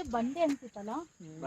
ಅದೇ ಬಂಡೆ ಅನ್ಸುತ್ತಲ್ಲ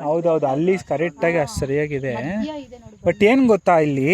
ಹೌದೌದು ಅಲ್ಲಿ ಕರೆಕ್ಟಾಗಿ ಅಷ್ಟು ಸರಿಯಾಗಿದೆ. ಮಧ್ಯ ಇದೆ ನೋಡಿ ಬಟ್ ಏನು ಗೊತ್ತಾ ಇಲ್ಲಿ?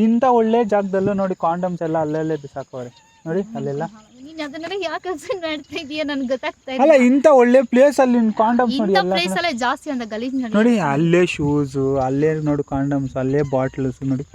ಇಂಥ ಒಳ್ಳೆ ಜಾಗದಲ್ಲೂ ನೋಡಿ ಕಾಂಡಮ್ಸ್ ಎಲ್ಲ ಅಲ್ಲಲ್ಲೇ ಬಿಸಾಕವ್ರೆ ನೋಡಿ ಅಲ್ಲೆಲ್ಲ. ನೀನ್ ಅದನ್ನೆಲ್ಲ ಯಾಕೆ ಮಾಡ್ತಾ ಇದೀಯ? ನನ್ಗೆ ಗೊತ್ತಾಗ್ತಾ ಅಲ್ಲ ಇಲ್ಲ. ಇಂಥ ಒಳ್ಳೆ ಪ್ಲೇಸ್ ಅಲ್ಲಿ ಕಾಂಡಮ್ಸ್ ನೋಡಿ ಇಂಥ ಎಲ್ಲ ಪ್ಲೇಸ್ ಅಲ್ಲೇ ಜಾಸ್ತಿ ಅಂತ ಗಲೀಜ್ ನೋಡಿ ನೋಡಿ ಅಲ್ಲೇ ಶೂಸು ಅಲ್ಲೇ ನೋಡಿ ಕಾಂಡಮ್ಸ್ ಅಲ್ಲೇ ಬಾಟ್ಲ್ಸ್ ನೋಡಿ.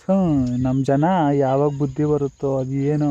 ಥೂ ನಮ್ಮ ಜನ ಯಾವಾಗ ಬುದ್ಧಿ ಬರುತ್ತೋ ಅದು ಏನು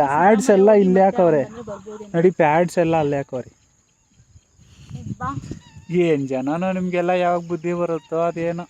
ಪ್ಯಾಡ್ಸ್ ಎಲ್ಲ ಇಲ್ಲೇ ಹಾಕವ್ರೆ. ನೋಡಿ ಪ್ಯಾಡ್ಸ್ ಎಲ್ಲ ಅಲ್ಲೇ ಹಾಕವ್ರಿ. ಏನ್ ಜನನು ನಿಮ್ಗೆಲ್ಲ ನಿಮಗೆಲ್ಲ ಯಾವಾಗ ಬುದ್ಧಿ ಬರುತ್ತೋ ಅದೇನೋ.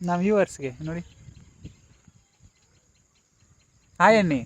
ನಮ್ಮ ವ್ಯೂವರ್ಸ್ಗೆ ನೋಡಿ. ಹಾಯ್ ಎಣ್ಣಿ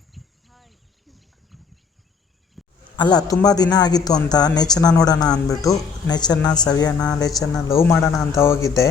ಅಲ್ಲ ತುಂಬ ದಿನ ಆಗಿತ್ತು ಅಂತ ನೇಚರ್ನ ನೋಡೋಣ ಅಂದ್ಬಿಟ್ಟು ನೇಚರ್ನ ಸವಿಯೋಣ ನೇಚರ್ನ ಲವ್ ಮಾಡೋಣ ಅಂತ ಹೋಗಿದ್ದೆ.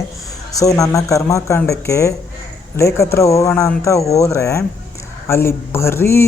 ಸೊ ನನ್ನ ಕರ್ಮಕಾಂಡಕ್ಕೆ ಲೇಕ್ ಹತ್ರ ಹೋಗೋಣ ಅಂತ ಹೋದರೆ, ಅಲ್ಲಿ ಬರೀ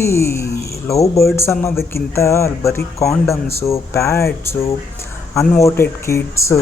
ಲವ್ ಬರ್ಡ್ಸ್ ಅನ್ನೋದಕ್ಕಿಂತ ಅಲ್ಲಿ ಬರೀ ಕಾಂಡಮ್ಸು ಪ್ಯಾಡ್ಸು ಅನ್ವೋಟೆಡ್ ಕಿಡ್ಸು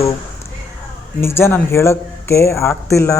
ನಿಜ ನಾನು ಹೇಳೋಕ್ಕೆ ಆಗ್ತಿಲ್ಲ.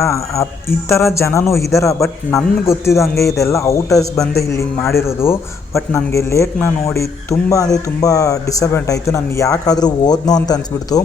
ಈ ಥರ ಜನನೂ ಇದಾರ ಬಟ್ ನನಗೆ ಗೊತ್ತಿದ್ದಂಗೆ ಇದೆಲ್ಲ ಔಟರ್ಸ್ ಬಂದು ಇಲ್ಲಿ ಹಿಂಗೆ ಮಾಡಿರೋದು ಬಟ್ ನನಗೆ ಲೇಕ್ನ ನೋಡಿ ತುಂಬ ಅಂದರೆ ತುಂಬ ಡಿಸಪಾಯಿಂಟ್ ಆಯಿತು. ನಾನು ಯಾಕಾದರೂ ಓದ್ನೋ ಅಂತ ಅನಿಸ್ಬಿಡ್ತು.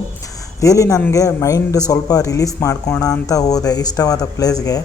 ರಿಯಲಿ ನನಗೆ ಮೈಂಡ್ ಸ್ವಲ್ಪ ರಿಲೀಫ್ ಮಾಡ್ಕೋಣ ಅಂತ ಹೋದೆ ಇಷ್ಟವಾದ ಪ್ಲೇಸ್ಗೆ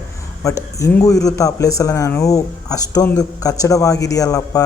ಬಟ್ ಹಿಂಗೂ ಇರುತ್ತಾ ಆ ಪ್ಲೇಸೆಲ್ಲ ನಾನು. ಅಷ್ಟೊಂದು ಕಚ್ಚಡವಾಗಿದೆಯಲ್ಲಪ್ಪ.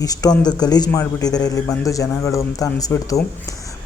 ಇಷ್ಟೊಂದು ಗಲೀಜು ಮಾಡಿಬಿಟ್ಟಿದ್ದಾರೆ ಇಲ್ಲಿ ಬಂದು ಜನಗಳು ಅಂತ ಅನಿಸ್ಬಿಡ್ತು.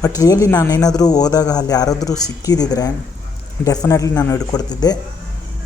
ಬಟ್ ರಿಯಲಿ ನಾನೇನಾದರೂ ಹೋದಾಗ ಅಲ್ಲಿ ಯಾರಾದರೂ ಸಿಕ್ಕಿದಿದ್ರೆ ಡೆಫಿನೆಟ್ಲಿ ನಾನು ಹಿಡ್ಕೊಡ್ತಿದ್ದೆ.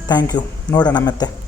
ಥ್ಯಾಂಕ್ ಯು ನೋಡೋಣ ಮತ್ತೆ.